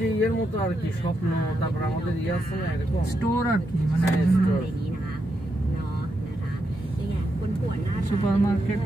যে ইয়ের মতো আর কি স্বপ্ন তারপর আমাদের ইয়ে আছে না এরকম। স্টোর আর কি মানে স্টোর সুপার মার্কেট